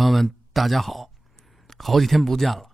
朋友们，大家好，好几天不见了。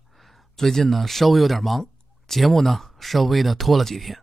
最近呢，稍微有点忙，节目呢稍微的拖了几天。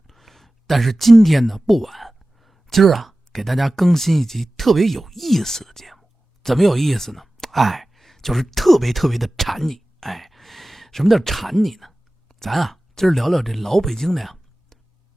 但是今天呢不晚，今儿啊给大家更新一集特别有意思的节目。怎么有意思呢？哎，就是特别特别的馋你。哎，什么叫馋你呢？咱啊今儿聊聊这老北京的呀，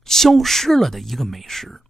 消失了的一个美食。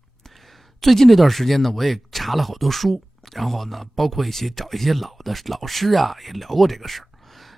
最近这段时间呢，我也查了好多书，然后呢，包括一些找一些老的老师啊，也聊过这个事儿。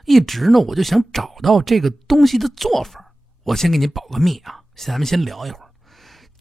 一直呢，我就想找到这个东西的做法。我先给你保个密啊，咱们先聊一会儿。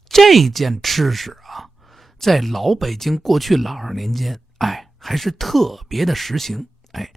这件吃食啊，在老北京过去老二年间，哎，还是特别的实行。哎，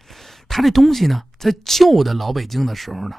他这东西呢，在旧的老北京的时候呢，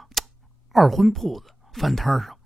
二婚铺子、饭摊上、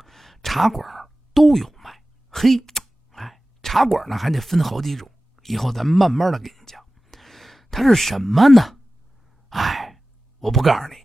茶馆都有卖。嘿，哎，茶馆呢还得分好几种，以后咱慢慢的给你讲。它是什么呢？哎，我不告诉你。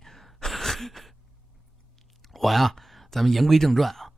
我呀，咱们言归正传啊。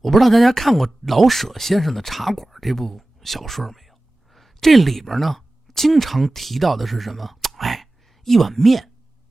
我不知道大家看过老舍先生的《茶馆》这部小说没有？这里边呢，经常提到的是什么？哎，一碗面，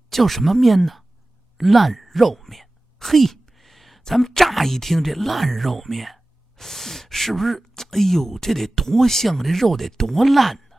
叫什么面呢？烂肉面。嘿，咱们乍一听这烂肉面，是不是？哎呦，这得多香，这肉得多烂呢！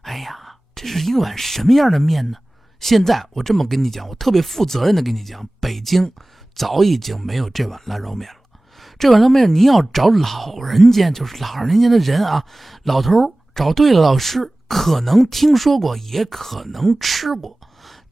哎呀，这是一碗什么样的面呢？现在我这么跟你讲，我特别负责任的跟你讲，北京早已经没有这碗烂肉面了。这碗拉面，您要找老人家，就是老人家的人啊，老头找对了，老师可能听说过，也可能吃过，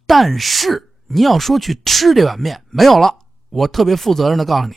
但是您要说去吃这碗面，没有了。我特别负责任的告诉你，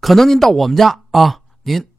可能您到我们家啊，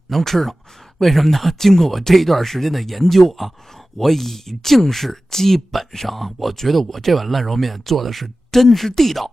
能吃上。为什么呢？经过我这一段时间的研究啊，我已经是基本上啊，我觉得我这碗烂肉面做的是真是地道。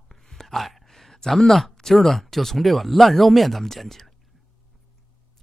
哎，咱们呢，今儿呢就从这碗烂肉面咱们捡起来。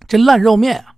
这烂肉面啊，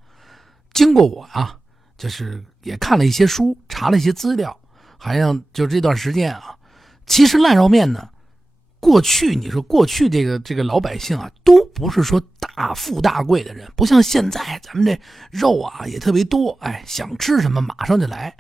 经过我啊，就是也看了一些书，查了一些资料，好像就这段时间啊，其实烂肉面呢，过去你说过去这个这个老百姓啊，都不是说啊富大贵的人，不像现在咱们这肉啊也特别多，哎，想吃什么马上就来。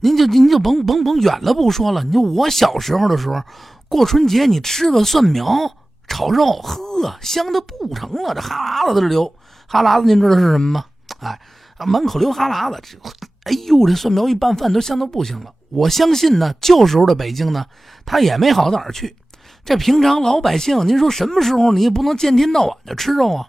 您就您就甭甭甭远了不说了，你就我小时候的时候，过春节你吃个蒜苗炒肉，呵，香的不成了，这哈喇子都流。哈喇子，您知道是什么吗？哎，满口流哈喇子，这，哎呦，这蒜苗一拌饭都香的不行了。我相信呢，旧时候的北京呢，他也没好到哪儿去。这平常老百姓，您说什么时候你也不能见天到晚的吃肉啊？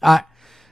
哎，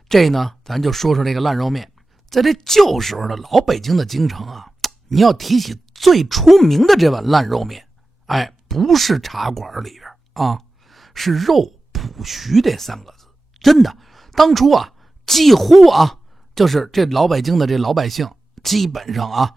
这呢，咱就说说这个烂肉面。在这旧时候的老北京的京城啊，你要提起最出名的这碗烂肉面，哎，不是茶馆里边啊，是肉铺徐这三个字，真的，当初啊。几乎啊，就是这老北京的这老百姓，基本上啊，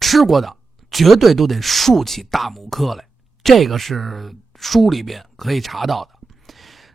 吃过的绝对都得竖起大拇哥来。这个是书里边可以查到的。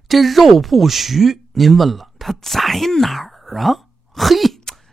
这肉铺徐，您问了，他在哪儿啊？嘿，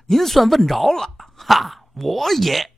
您算问着了哈！我也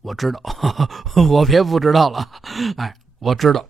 我知道，我别不知道了。哎，我知道，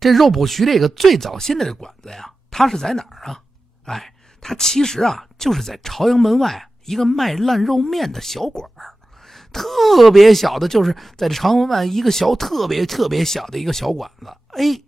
这肉铺徐这个最早先的这馆子呀，它是在哪儿啊？哎。它其实啊，就是在朝阳门外一个卖烂肉面的小馆特别小的，就是在这朝阳门外一个小、特别特别小的一个小馆子。哎，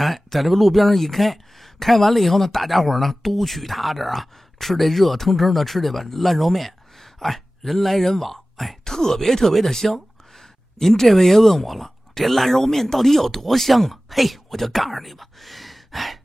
哎，在这个路边上一开，开完了以后呢，大家伙呢都去他这儿啊，吃这热腾腾的，吃这碗烂肉面。哎，人来人往，哎，特别特别的香。您这位爷问我了，这烂肉面到底有多香啊？嘿，我就告诉你吧，哎。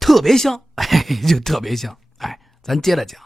特别香，哎，就特别香，哎，咱接着讲，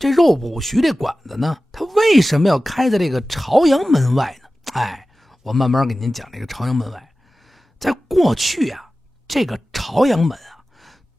这肉补徐这馆子呢，它为什么要开在这个朝阳门外呢？哎，我慢慢给您讲这个朝阳门外，在过去啊，这个朝阳门啊，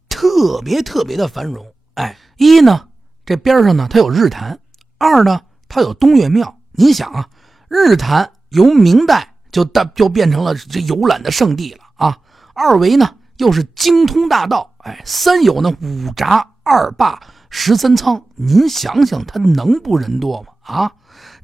特别特别的繁荣，哎，一呢，这边上呢它有日坛，二呢，它有东岳庙。您想啊，日坛由明代就大就变成了这游览的圣地了啊，二为呢。又是精通大道，哎，三有呢五闸二坝十三仓，您想想，它能不人多吗？啊，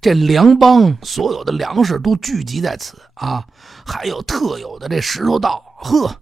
这粮帮所有的粮食都聚集在此啊，还有特有的这石头道，呵，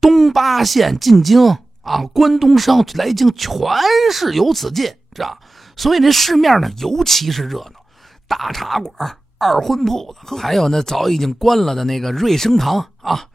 东八县进京啊，关东商来京，全是由此进，是吧？所以这市面呢，尤其是热闹，大茶馆二婚铺子，还有那早已经关了的那个瑞生堂啊，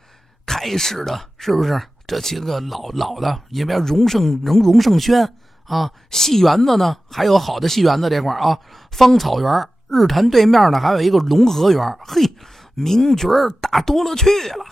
开市的，是不是？这些个老老的，里边荣盛荣荣盛轩啊，戏园子呢，还有好的戏园子这块啊，芳草园、日坛对面呢，还有一个龙河园，嘿，名角大多了去了，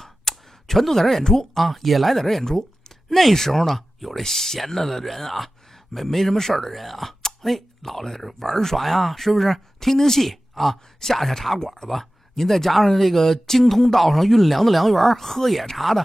全都在这演出啊，也来在这演出。那时候呢，有这闲着的人啊，没没什么事的人啊，哎，老在这玩耍呀，是不是？听听戏啊，下下茶馆吧，您再加上这个京通道上运粮的粮员，喝野茶的。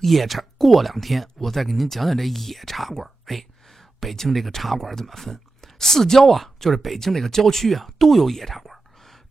野茶，过两天我再给您讲讲这野茶馆。哎，北京这个茶馆怎么分？四郊啊，就是北京这个郊区啊，都有野茶馆。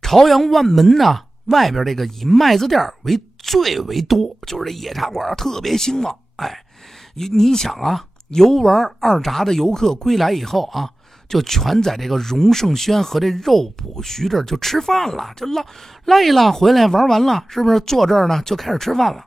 朝阳万门呢，外边这个以麦子店为最为多，就是这野茶馆特别兴旺。哎，你你想啊，游玩二闸的游客归来以后啊，就全在这个荣盛轩和这肉脯徐这儿就吃饭了，就累累了回来玩完了，是不是坐这儿呢就开始吃饭了？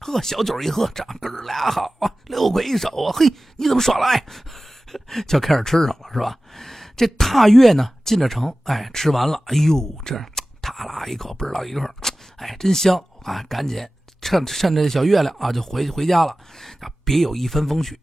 喝小酒一喝，这哥俩好啊，六鬼一手啊，嘿，你怎么耍赖？就开始吃上了，是吧？这踏月呢，进了城，哎，吃完了，哎呦，这 踏拉一口，不知道一口，哎，真香啊！赶紧趁趁着小月亮啊，就回回家了啊，别有一番风趣。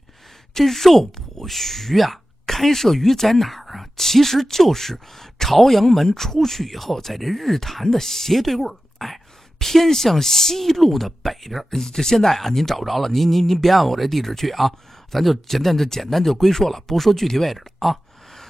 这肉铺徐啊，开设于在哪儿啊？其实就是朝阳门出去以后，在这日坛的斜对过哎。偏向西路的北边，就现在啊，您找不着了，您您您别按我这地址去啊，咱就简单就简单就归说了，不说具体位置了啊。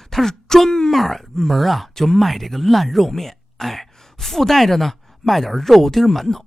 他是专卖门啊，就卖这个烂肉面，哎，附带着呢卖点肉丁馒头，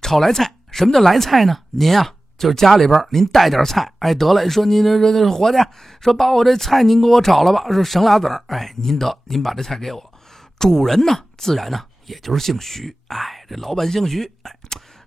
炒来菜。什么叫来菜呢？您啊，就是家里边您带点菜，哎，得了，说您这这伙计，说把我这菜您给我炒了吧，说省俩子儿，哎，您得您把这菜给我，主人呢，自然呢。也就是姓徐，哎，这老板姓徐，哎，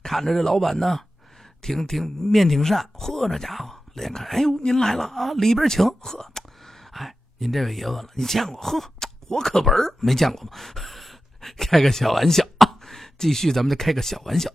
看着这老板呢，挺挺面挺善，呵，这家伙连看，哎呦，您来了啊，里边请，呵，哎，您这位爷问了，你见过？呵，我可本没见过吗？开个小玩笑啊，继续，咱们再开个小玩笑。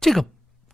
这个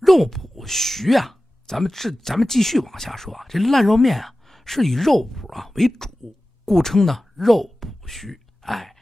肉脯徐啊，咱们这咱们继续往下说啊，这烂肉面啊是以肉脯啊为主，故称呢肉脯徐，哎，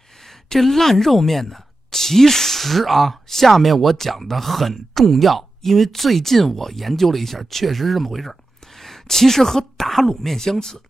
这烂肉面呢。其实啊，下面我讲的很重要，因为最近我研究了一下，确实是这么回事其实和打卤面相似，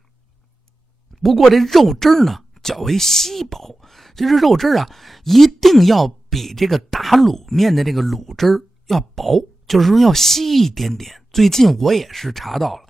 不过这肉汁呢较为稀薄。其实肉汁啊，一定要比这个打卤面的这个卤汁要薄，就是说要稀一点点。最近我也是查到了，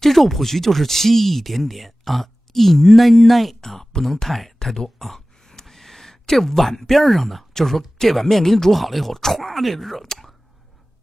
这肉脯徐就是稀一点点啊，一奶奶啊，不能太太多啊。这碗边上呢，就是说这碗面给你煮好了以后，歘，这热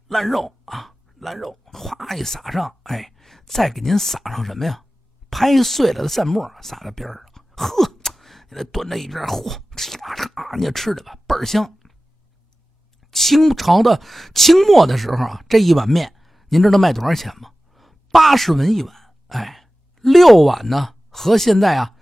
烂肉啊，烂肉哗一撒上，哎，再给您撒上什么呀？拍碎了的蒜末撒在边上，呵，你再端在一边，嚯，哧啦嚓，你吃的吧，倍儿香。清朝的清末的时候啊，这一碗面，您知道卖多少钱吗？八十文一碗，哎，六碗呢，和现在啊，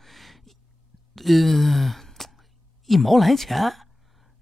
嗯。一毛来钱，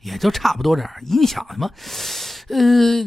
也就差不多这样。你想什么？呃，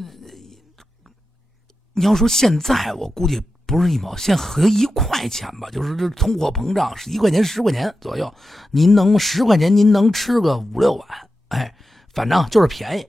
你要说现在，我估计不是一毛，现合一块钱吧。就是这通货膨胀一块钱、十块钱左右。您能十块钱，您能吃个五六碗？哎，反正就是便宜。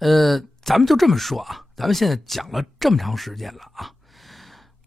呃，咱们就这么说啊。咱们现在讲了这么长时间了啊，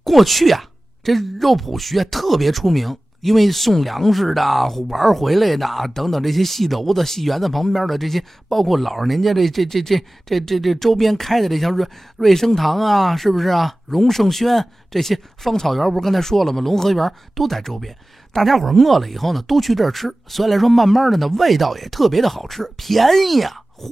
过去啊，这肉脯徐啊特别出名。因为送粮食的、玩回来的等等这些戏楼子、戏园子旁边的这些，包括老人家这这这这这这这周边开的这些瑞瑞生堂啊，是不是啊？荣盛轩这些芳草园不是刚才说了吗？龙河园都在周边。大家伙饿了以后呢，都去这儿吃。所以来说，慢慢的呢，味道也特别的好吃，便宜啊！呼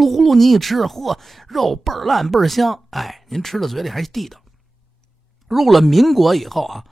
噜呼噜，您一吃，嚯，肉倍儿烂倍儿香，哎，您吃到嘴里还地道。入了民国以后啊，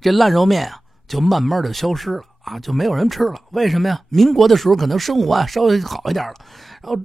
这烂肉面啊。就慢慢的消失了啊，就没有人吃了。为什么呀？民国的时候可能生活啊稍微好一点了，然后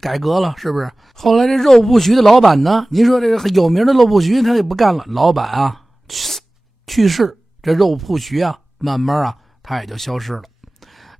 改革了，是不是？后来这肉铺徐的老板呢？您说这个有名的肉铺徐他也不干了，老板啊去去世，这肉铺徐啊慢慢啊他也就消失了。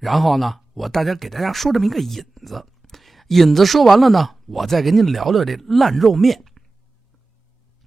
然后呢，我大家给大家说这么一个引子，引子说完了呢，我再给您聊聊这烂肉面。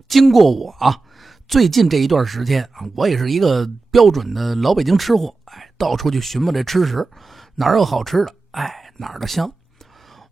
经过我啊。最近这一段时间啊，我也是一个标准的老北京吃货，哎，到处去寻摸这吃食，哪有好吃的，哎，哪儿的香？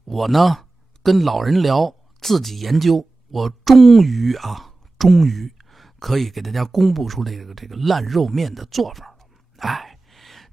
我呢跟老人聊，自己研究，我终于啊，终于可以给大家公布出这个这个烂肉面的做法了。哎，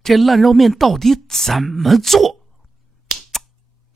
这烂肉面到底怎么做？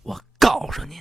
我告诉您，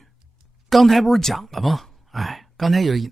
刚才不是讲了吗？哎，刚才有一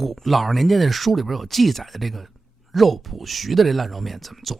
古老二年间的书里边有记载的这个肉脯徐的这烂肉面怎么做？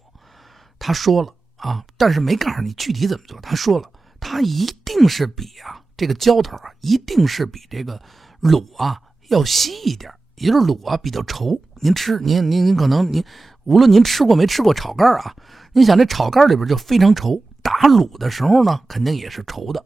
他说了啊，但是没告诉你具体怎么做。他说了，他一定是比啊这个浇头啊，一定是比这个卤啊要稀一点，也就是卤啊比较稠。您吃，您您您可能您无论您吃过没吃过炒肝啊，您想这炒肝里边就非常稠，打卤的时候呢肯定也是稠的。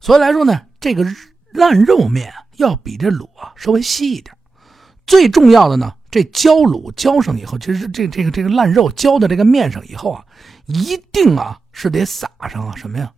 所以来说呢，这个烂肉面要比这卤啊稍微稀一点。最重要的呢，这浇卤浇上以后，其实这这个这个烂肉浇到这个面上以后啊，一定啊是得撒上啊什么呀，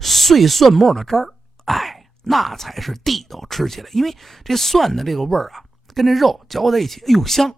碎蒜末的汁儿。哎，那才是地道，吃起来，因为这蒜的这个味儿啊，跟这肉搅在一起，哎呦香。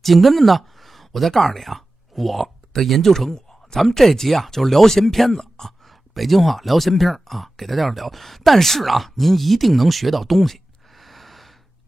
紧跟着呢，我再告诉你啊，我的研究成果，咱们这集啊就是聊闲片子啊。北京话聊闲篇啊，给大家聊。但是啊，您一定能学到东西。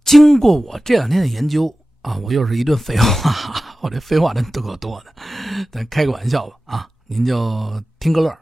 经过我这两天的研究啊，我又是一顿废话。我这废话真可多的，咱开个玩笑吧啊，您就听个乐。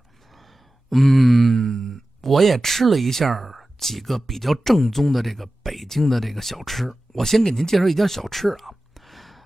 嗯，我也吃了一下几个比较正宗的这个北京的这个小吃。我先给您介绍一家小吃啊。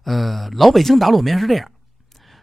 呃，老北京打卤面是这样，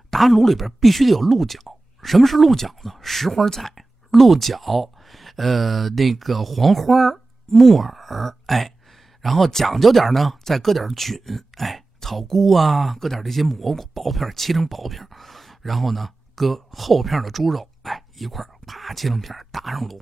打卤里边必须得有鹿角。什么是鹿角呢？石花菜。鹿角，呃，那个黄花、木耳，哎，然后讲究点呢，再搁点菌，哎，草菇啊，搁点这些蘑菇，薄片切成薄片，然后呢，搁厚片的猪肉，哎，一块啪切成片打上卤，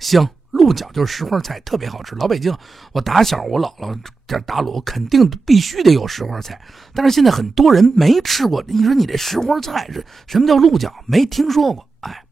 香。鹿角就是石花菜，特别好吃。老北京，我打小我姥姥这打卤，肯定必须得有石花菜。但是现在很多人没吃过，你说你这石花菜是什么叫鹿角？没听说过，哎。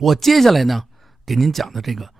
我接下来呢，给您讲的这个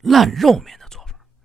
烂肉面的做法。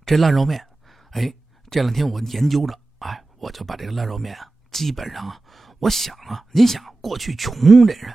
这烂肉面，哎，这两天我研究着，哎，我就把这个烂肉面啊，基本上啊，我想啊，您想过去穷这人，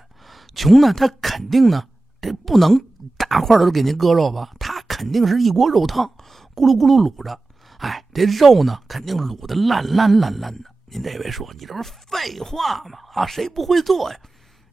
穷呢，他肯定呢，这不能大块的都给您割肉吧，他肯定是一锅肉汤，咕噜咕噜卤着，哎，这肉呢，肯定卤的烂烂烂烂的。您这位说，你这不是废话吗？啊，谁不会做呀？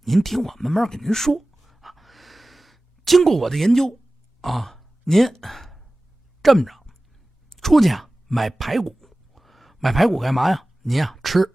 您听我慢慢给您说。经过我的研究，啊，您这么着，出去啊买排骨，买排骨干嘛呀？您啊吃，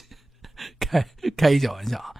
开开一小玩笑啊，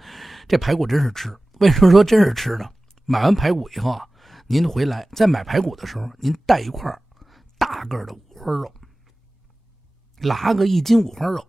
这排骨真是吃。为什么说真是吃呢？买完排骨以后啊，您回来在买排骨的时候，您带一块大个的五花肉，拉个一斤五花肉，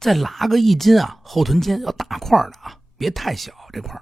再拉个一斤啊后臀尖，要大块的啊，别太小这块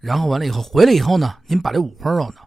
然后完了以后回来以后呢，您把这五花肉呢，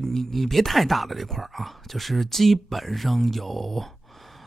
你你别太大的这块啊，就是基本上有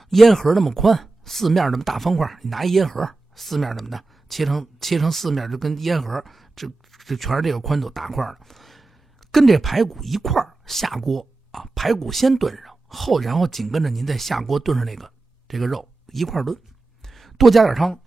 烟盒那么宽，四面那么大方块，你拿一烟盒四面那么大，切成切成四面，就跟烟盒这这全是这个宽度大块的，跟这排骨一块下锅啊，排骨先炖上，后然后紧跟着您再下锅炖上那个这个肉一块炖，多加点汤。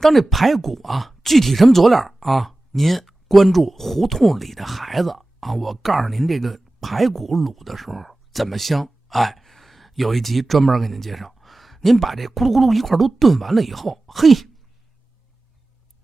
当这排骨啊，具体什么佐料啊，您。关注胡同里的孩子啊！我告诉您，这个排骨卤的时候怎么香？哎，有一集专门给您介绍。您把这咕噜咕噜一块都炖完了以后，嘿，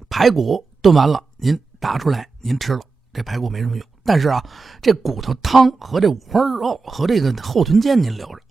排骨炖完了，您打出来，您吃了，这排骨没什么用。但是啊，这骨头汤和这五花肉和这个后臀尖您留着。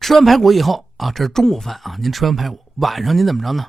吃完排骨以后啊，这是中午饭啊，您吃完排骨，晚上您怎么着呢？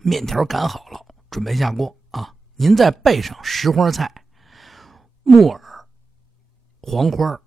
面条擀好了，准备下锅啊。您再备上石花菜、木耳、黄花、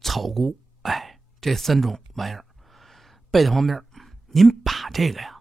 草菇，哎，这三种玩意儿备在旁边。您把这个呀，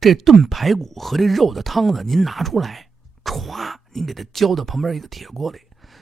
这炖排骨和这肉的汤子，您拿出来，歘，您给它浇到旁边一个铁锅里，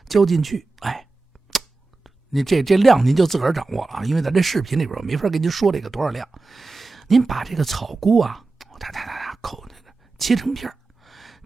浇进去，哎，你这这量您就自个儿掌握了啊，因为咱这视频里边没法跟您说这个多少量。您把这个草菇啊，哒哒哒哒扣那个，切成片。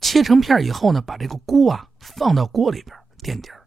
切成片以后呢，把这个菇啊放到锅里边垫底儿，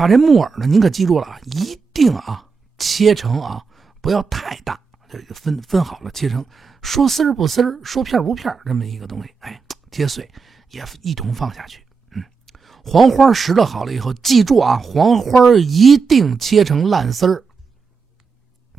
把这木耳呢，您可记住了啊，一定啊切成啊不要太大，这分分好了，切成说丝儿不丝儿，说片不片这么一个东西，哎，切碎也一同放下去。嗯，黄花拾掇好了以后，记住啊，黄花一定切成烂丝儿。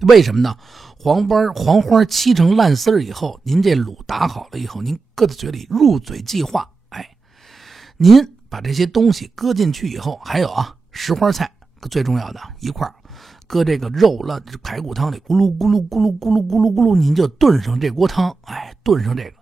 为什么呢？黄花黄花切成烂丝儿以后，您这卤打好了以后，您搁在嘴里入嘴即化。哎，您把这些东西搁进去以后，还有啊，石花菜最重要的一块搁这个肉了排骨汤里，咕噜咕噜咕噜咕噜咕噜咕噜，您就炖上这锅汤。哎，炖上这个，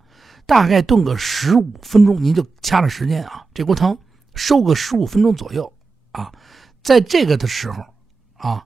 大概炖个十五分钟，您就掐着时间啊。这锅汤收个十五分钟左右啊，在这个的时候啊。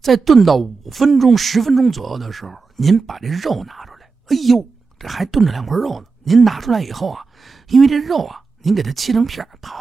在炖到五分钟、十分钟左右的时候，您把这肉拿出来。哎呦，这还炖着两块肉呢。您拿出来以后啊，因为这肉啊，您给它切成片啪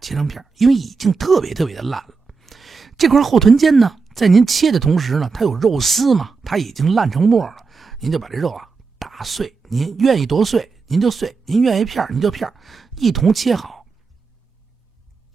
切成片因为已经特别特别的烂了。这块后臀尖呢，在您切的同时呢，它有肉丝嘛，它已经烂成沫了。您就把这肉啊打碎，您愿意多碎您就碎，您愿意片您就片一同切好，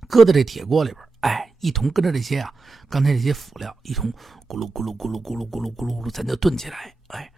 搁在这铁锅里边。哎，一同跟着这些啊，刚才这些辅料一同咕噜咕噜咕噜咕噜咕噜咕噜咕噜，咱就炖起来。哎，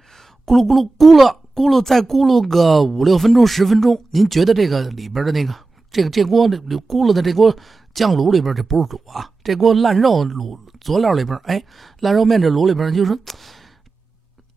咕噜咕噜咕噜咕噜，再咕噜个五六分钟、十分钟。您觉得这个里边的那个这个这锅里咕噜的这锅酱卤里边，这不是煮啊？这锅烂肉卤佐料里边，哎，烂肉面这卤里边，就说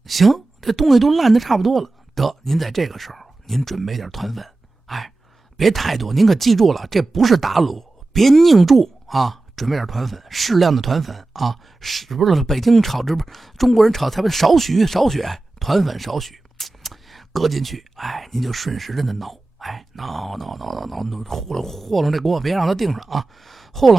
行，这东西都烂的差不多了。得，您在这个时候，您准备点团粉。哎，别太多，您可记住了，这不是打卤，别拧住。啊，准备点团粉，适量的团粉啊，是不是北京炒这不中国人炒菜不少许少许团粉少许，搁进去，哎，您就顺时针的挠，哎，挠挠挠挠挠，和了和了这锅，别让它定上啊，和了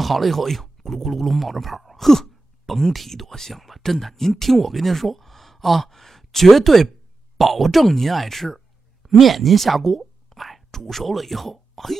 好了以后，哎呦，咕噜咕噜咕噜冒着泡，呵，甭提多香了，真的，您听我跟您说啊，绝对保证您爱吃，面您下锅，哎，煮熟了以后，嘿。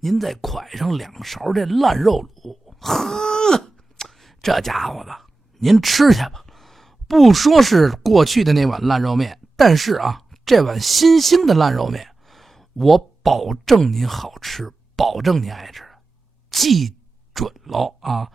您再蒯上两勺这烂肉卤，呵，这家伙的，您吃去吧。不说是过去的那碗烂肉面，但是啊，这碗新兴的烂肉面，我保证您好吃，保证您爱吃，记准喽啊！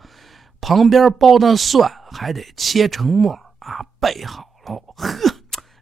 旁边包的蒜还得切成末啊，备好喽。呵，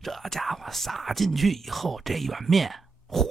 这家伙撒进去以后，这一碗面，呼。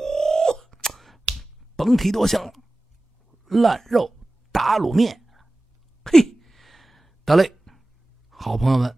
甭提多香了，烂肉打卤面，嘿，得嘞，好朋友们，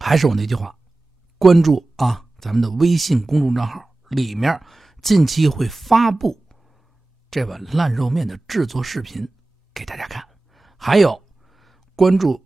还是我那句话，关注啊咱们的微信公众账号，里面近期会发布这碗烂肉面的制作视频给大家看，还有关注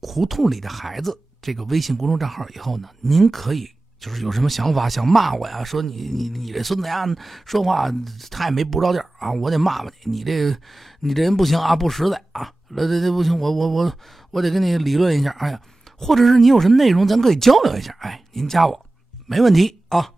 胡同里的孩子这个微信公众账号以后呢，您可以。就是有什么想法想骂我呀？说你你你这孙子呀，说话太没不着调啊！我得骂骂你，你这你这人不行啊，不实在啊！这这这不行，我我我我得跟你理论一下。哎呀，或者是你有什么内容，咱可以交流一下。哎，您加我没问题啊。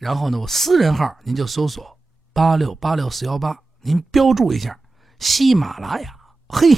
然后呢，我私人号您就搜索八六八六四幺八，您标注一下喜马拉雅。嘿，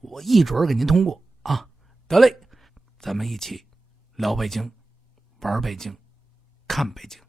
我一准给您通过啊。得嘞，咱们一起聊北京。玩北京，看北京，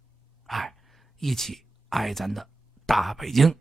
哎，一起爱咱的大北京。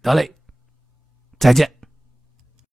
得嘞，再见。